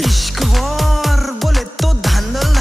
इश्क वॉर बोले तो धांधल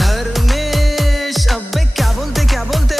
धर्मेश अबे क्या बोलते क्या बोलते?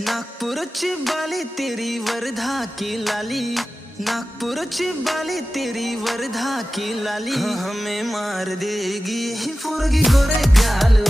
नागपुरची बाली तेरी वर्धा की लाली। नागपुरची बाली तेरी वर्धा की लाली। हमें मार देगी फुरगी गोरे गाल।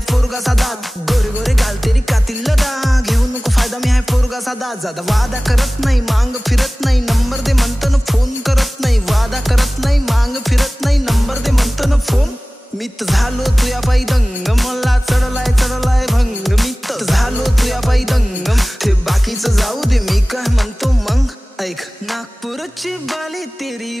पोरगा साधा गोरे गोरे गाल तेरी कातील लदा घेऊ नको फायदा मी आहे पोरगा साधा जादा वादा करत नाही मांग फिरत नाही. नंबर दे म्हणतो ना फोन करत नाही. वादा करत नाही मांग फिरत नाही. नंबर दे म्हणतो ना फोन. मी तर झालो तुया पायी दंग. मला चढलाय चढलाय भंग. मी तर झालो तुया पायी दंग. ते बाकीचं जाऊ दे मी काय म्हणतो मग? ऐक नागपूरची बाली तेरी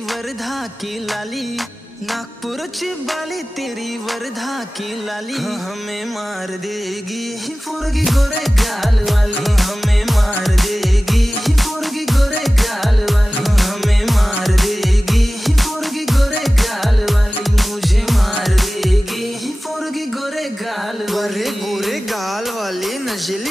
वर्धा की लाली? नागपूरची बाली तेरी वर्धा की लाली। हमें मार देगी। ही फुरगी गोरे गाल वाली। हमें मार देगी। ही फुरगी गोरे गाल वाली। हमें मार देगी। ही फुरगी गोरे गाल वाली। मुझे मार देगी। ही फुरगी गोरे गाल वाली। गोरे गाल वाली नशीली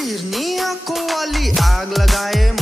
हिरनी आँखों वाली। आग लगाए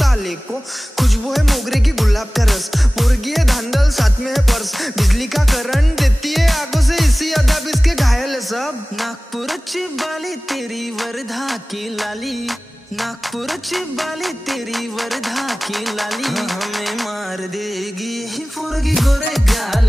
ताले को। खुशबू है मोगरे की गुलाब का रस मुर्गी है धांधल, साथ में है पर्स। बिजली का करंट देती है आँखों से, इसी अदब इसके घायल है सब। नागपूरची बाली, तेरी वर्धा की लाली। नागपूरची बाली, तेरी वर्धा की लाली। हमें मार देगी फुरगी गोरे गाल